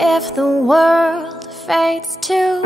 If the world fades to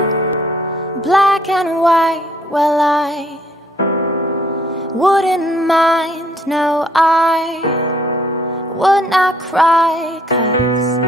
black and white, well, I wouldn't mind, no, I would not cry, cause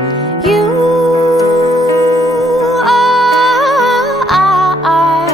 you are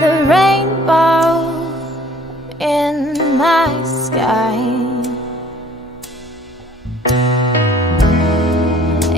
the rainbow in my sky.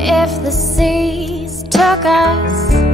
If the seas took us